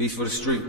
These for the street.